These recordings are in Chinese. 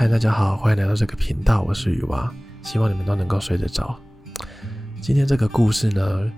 嗨，大家好，欢迎来到这个频道，我是雨娃，希望你们都能够睡得着。今天这个故事呢，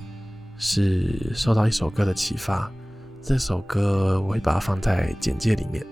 是受到一首歌的启发，这首歌我会把它放在简介里面。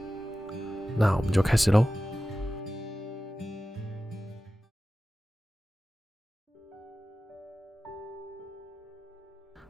那我们就开始喽。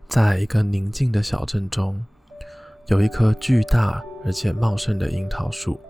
在一个宁静的小镇中，有一棵巨大而且茂盛的樱桃树。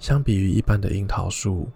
相比于一般的樱桃树，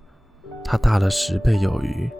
它大了十倍有余。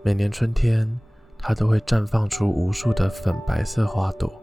每年春天，它都会绽放出无数的粉白色花朵，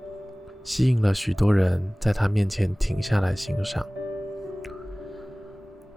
吸引了许多人在它面前停下来欣赏。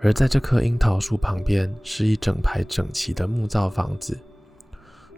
而在这棵樱桃树旁边，是一整排整齐的木造房子，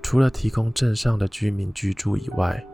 除了提供镇上的居民居住以外，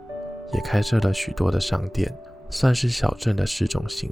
也开设了许多的商店，算是小镇的市中心。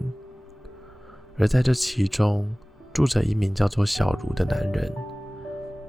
而在这其中，住着一名叫做小茹的男人，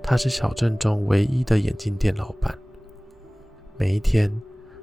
他是小镇中唯一的眼镜店老板。每一天，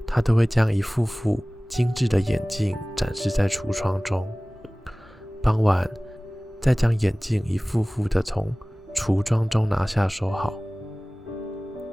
他都会将一副副精致的眼镜展示在橱窗中。傍晚，再将眼镜一副副的从橱窗中拿下收好。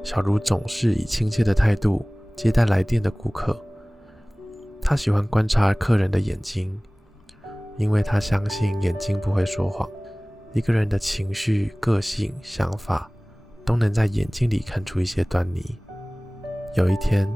小茹总是以亲切的态度接待来店的顾客。他喜欢观察客人的眼睛，因为他相信眼睛不会说谎。一个人的情绪、个性、想法，都能在眼睛里看出一些端倪。有一天，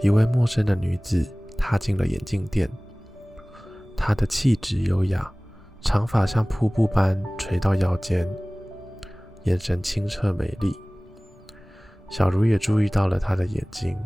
一位陌生的女子踏进了眼镜店。她的气质优雅，长发像瀑布般垂到腰间，眼神清澈美丽。小茹也注意到了她的眼睛，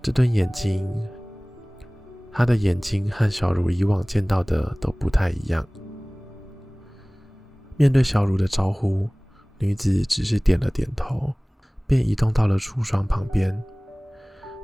这对眼睛，她的眼睛和小茹以往见到的都不太一样。面对小茹的招呼，女子只是点了点头，便移动到了橱窗旁边，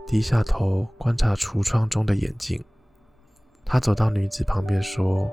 低下头观察橱窗中的眼镜。她走到女子旁边说：“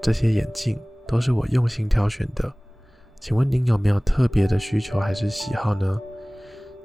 这些眼镜都是我用心挑选的，请问您有没有特别的需求还是喜好呢？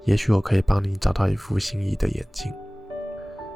也许我可以帮你找到一副心仪的眼镜。”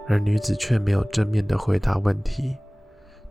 而女子却没有正面的回答问题，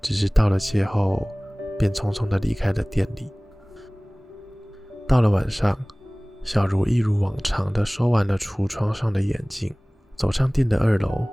只是道了谢后，便匆匆地离开了店里。到了晚上，小茹一如往常地收完了橱窗上的眼镜，走上店的二楼。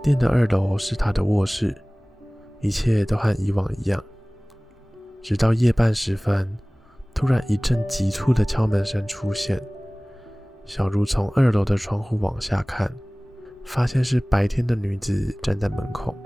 店的二楼是她的卧室，一切都和以往一样。直到夜半时分，突然一阵急促的敲门声出现。小茹从二楼的窗户往下看，发现是白天的女子站在门口。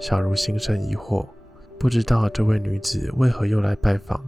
小茹心生疑惑。不知道这位女子为何又来拜访，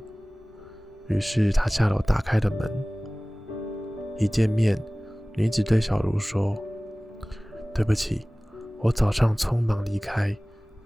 于是她下楼打开了门。一见面，女子对小茹说：“对不起，我早上匆忙离开，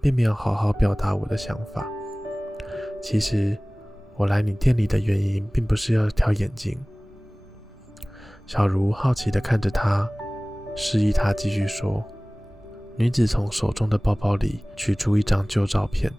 并没有好好表达我的想法。其实，我来你店里的原因并不是要挑眼镜。”小茹好奇地看着她，示意她继续说。女子从手中的包包里取出一张旧照片。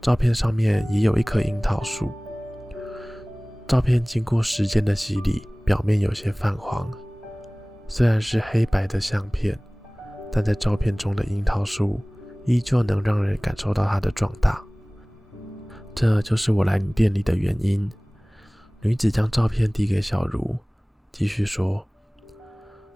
照片上面也有一棵樱桃树。照片经过时间的洗礼，表面有些泛黄。虽然是黑白的相片，但在照片中的樱桃树依旧能让人感受到它的壮大。这就是我来你店里的原因。女子将照片递给小茹，继续说：“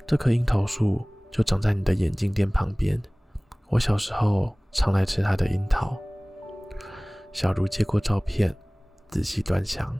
这棵樱桃树就长在你的眼镜店旁边。我小时候常来吃它的樱桃。”小茹接过照片，仔细端详。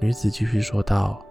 女子继续说道：“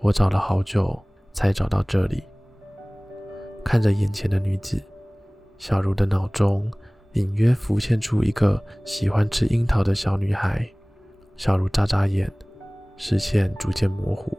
我找了好久，才找到这里。”看着眼前的女子，小茹的脑中隐约浮现出一个喜欢吃樱桃的小女孩。小茹眨眨眼，视线逐渐模糊。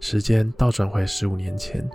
时间倒转回十五年前，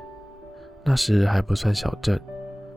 那时还不算小镇。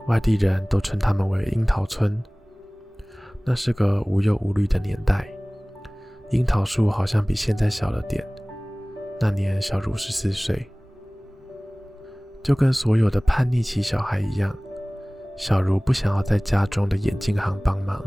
外地人都称他们为樱桃村。那是个无忧无虑的年代，樱桃树好像比现在小了点。那年小茹十四岁，就跟所有的叛逆期小孩一样，小茹不想要在家中的眼镜行帮忙，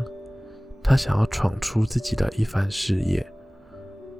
她想要闯出自己的一番事业，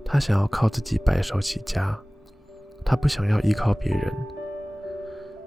她想要靠自己白手起家，她不想要依靠别人。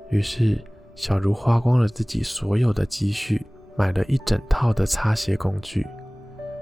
于是。小茹花光了自己所有的积蓄，买了一整套的擦鞋工具，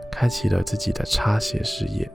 开启了自己的擦鞋事业。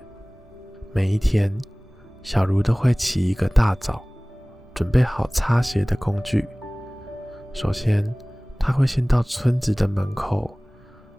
每一天，小茹都会起一个大早，准备好擦鞋的工具。首先，她会先到村子的门口，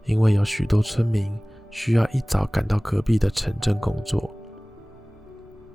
因为有许多村民需要一早赶到隔壁的城镇工作。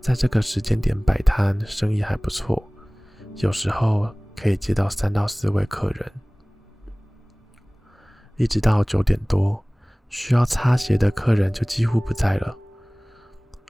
在这个时间点摆摊，生意还不错，有时候可以接到三到四位客人。一直到九点多，需要擦鞋的客人就几乎不在了。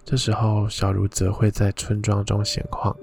这时候，小茹则会在村庄中闲逛。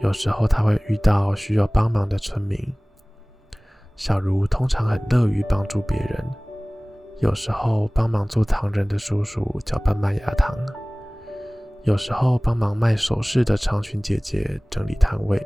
有时候，她会遇到需要帮忙的村民。小茹通常很乐于帮助别人。有时候，帮忙做糖人的叔叔搅拌麦芽糖；有时候，帮忙卖首饰的长裙姐姐整理摊位；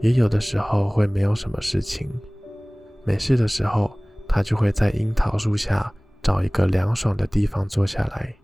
也有的时候会没有什么事情。没事的时候，他就会在樱桃树下找一个凉爽的地方坐下来。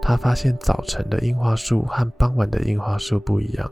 他发现早晨的樱花树和傍晚的樱花树不一样。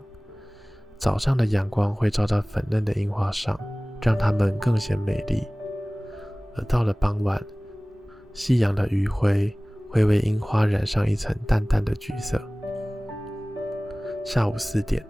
早上的阳光会照在粉嫩的樱花上，让它们更显美丽；而到了傍晚，夕阳的余晖会为樱花染上一层淡淡的橘色。下午四点，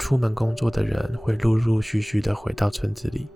出门工作的人会陆陆续续的回到村子里。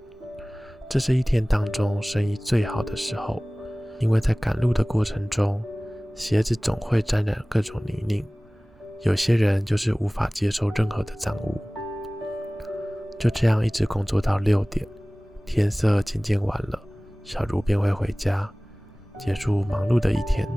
这是一天当中生意最好的时候，因为在赶路的过程中，鞋子总会沾染各种泥泞。有些人就是无法接受任何的脏物。就这样一直工作到六点，天色渐渐晚了，小茹便会回家，结束忙碌的一天。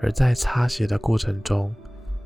而在擦鞋的过程中，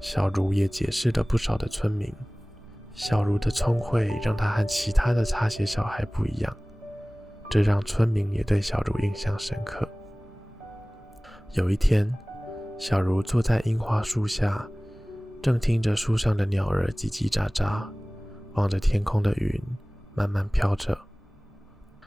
小茹也解释了不少的村民。小茹的聪慧让她和其他的擦鞋小孩不一样，这让村民也对小茹印象深刻。有一天，小茹坐在樱花树下，正听着树上的鸟儿叽叽喳喳，望着天空的云慢慢飘着。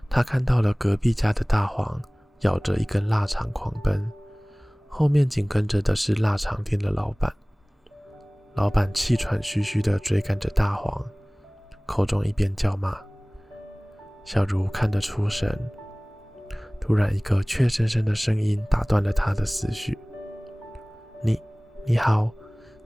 她看到了隔壁家的大黄咬着一根腊肠狂奔，后面紧跟着的是腊肠店的老板。老板气喘吁吁地追赶着大黄，口中一边叫骂。小茹看得出神，突然一个怯生生的声音打断了他的思绪：“你，你好，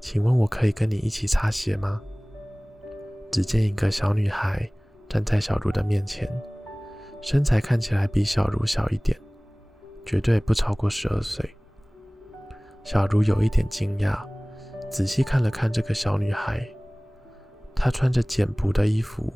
请问我可以跟你一起擦鞋吗？”只见一个小女孩站在小茹的面前，身材看起来比小茹小一点，绝对不超过十二岁。小茹有一点惊讶。仔细看了看这个小女孩，她穿着简朴的衣服，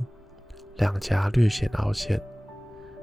两颊略显凹陷，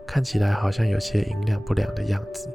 看起来好像有些营养不良的样子。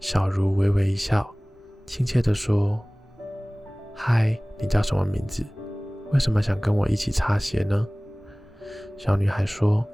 小茹微微一笑，亲切地说：“嗨，你叫什么名字？为什么想跟我一起擦鞋呢？”小女孩说：“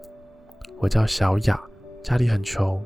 我叫小雅，家里很穷，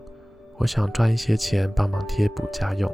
我想赚一些钱帮忙贴补家用。”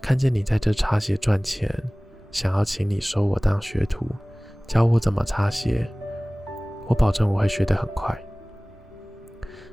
看见你在这擦鞋赚钱，想要请你收我当学徒，教我怎么擦鞋。我保证我会学得很快。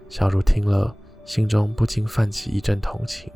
小茹听了，心中不禁泛起一阵同情。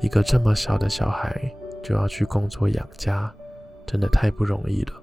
一个这么小的小孩就要去工作养家，真的太不容易了。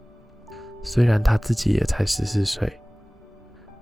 虽然他自己也才十四岁，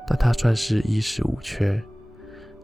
但他算是衣食无缺，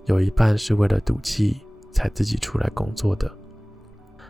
有一半是为了赌气才自己出来工作的。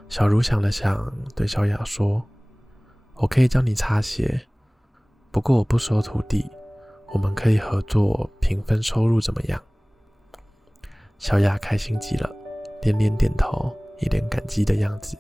小茹想了想，对小雅说：“我可以教你擦鞋，不过我不收徒弟，我们可以合作平分收入，怎么样？”小雅开心极了，连连点头，一脸感激的样子。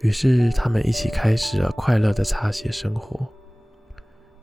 于是他们一起开始了快乐的擦鞋生活。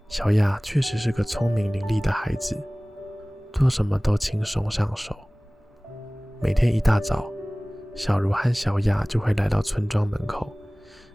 小雅确实是个聪明伶俐的孩子，做什么都轻松上手。每天一大早，小茹和小雅就会来到村庄门口，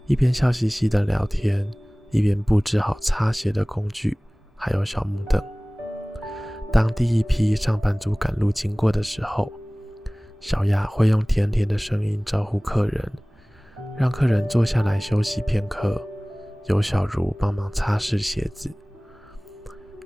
一边笑嘻嘻的聊天，一边布置好擦鞋的工具，还有小木凳。当第一批上班族赶路经过的时候，小雅会用甜甜的声音招呼客人，让客人坐下来休息片刻，由小茹帮忙擦拭鞋子。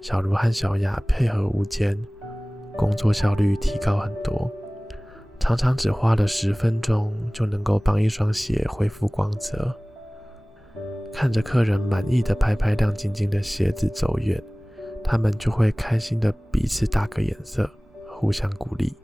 小茹和小雅配合无间，工作效率提高很多。常常只花了十分钟就能够帮一双鞋恢复光泽。看着客人满意的拍拍亮晶晶的鞋子走远，他们就会开心的彼此打个眼色，互相鼓励。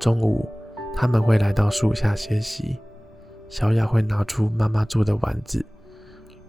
中午，他们会来到树下歇息，小雅会拿出妈妈做的丸子，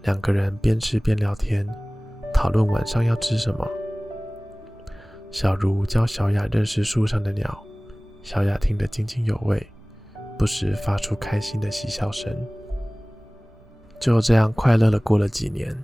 两个人边吃边聊天，讨论晚上要吃什么。小茹教小雅认识树上的鸟，小雅听得津津有味，不时发出开心的嬉笑声。就这样快乐的过了几年。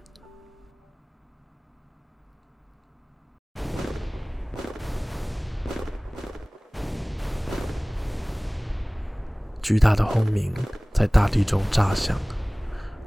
巨大的轰鸣在大地中炸响，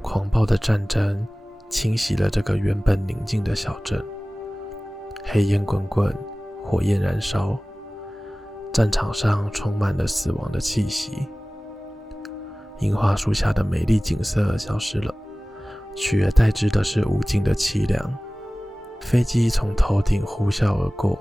狂暴的战争侵袭了这个原本宁静的小镇。黑烟滚滚，火焰燃烧，战场上充满了死亡的气息。樱花树下的美丽景色消失了，取而代之的是无尽的凄凉。飞机从头顶呼啸而过，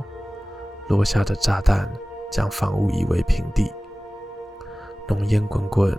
落下的炸弹将房屋夷为平地。浓烟滚滚，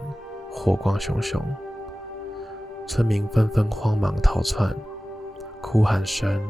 火光熊熊，村民纷纷慌忙逃窜，哭喊声、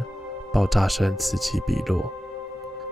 爆炸声此起彼落。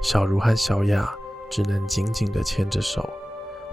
小茹和小雅只能紧紧地牵着手，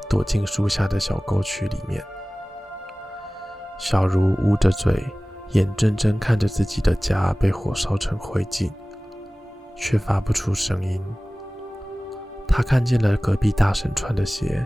躲进树下的小沟渠里面。小茹捂着嘴，眼睁睁看着自己的家被火烧成灰烬，却发不出声音。她看见了隔壁大婶穿的鞋，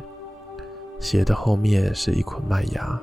鞋的后面是一捆麦芽。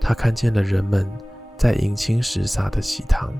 她看见了人们在迎亲时撒的喜糖。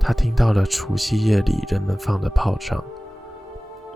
她听到了除夕夜里人们放的炮仗。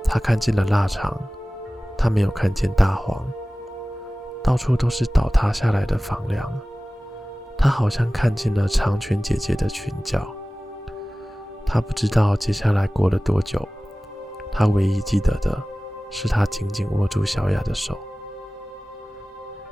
他看见了腊肠，他没有看见大黄。到处都是倒塌下来的房梁，他好像看见了长裙姐姐的裙角。他不知道接下来过了多久，他唯一记得的是他紧紧握住小雅的手。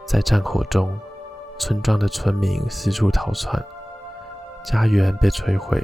在战火中，村庄的村民四处逃窜，家园被摧毁，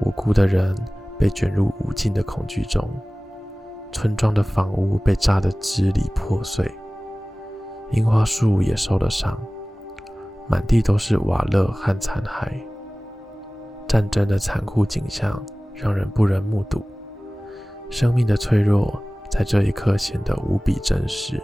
无辜的人被卷入无尽的恐惧中，村庄的房屋被炸得支离破碎。樱花树也受了伤，满地都是瓦砾和残骸。战争的残酷景象让人不忍目睹，生命的脆弱在这一刻显得无比真实。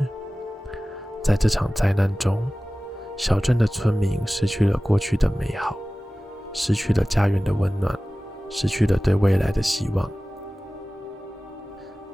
在这场灾难中，小镇的村民失去了过去的美好，失去了家园的温暖，失去了对未来的希望。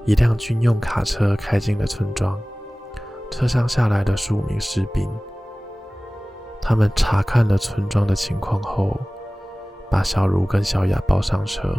一辆军用卡车开进了村庄。车上下来的数名士兵，他们查看了村庄的情况后，把小茹跟小雅抱上车，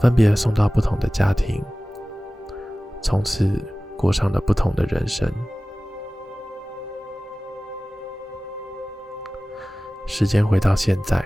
分别送到不同的家庭，从此过上了不同的人生。时间回到现在，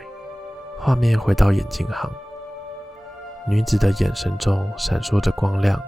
画面回到眼镜行，女子的眼神中闪烁着光亮，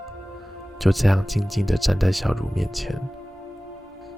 就这样静静地站在小茹面前。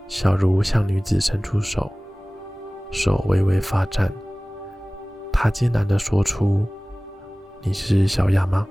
小茹向女子伸出手，手微微发颤。她艰难地说出：“你是小雅吗？”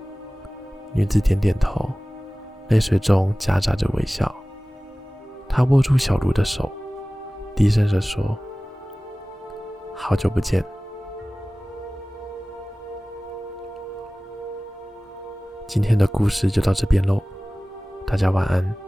女子点点头，泪水中夹杂着微笑。她握住小茹的手，低声地说：“好久不见。”今天的故事就到这边喽，大家晚安。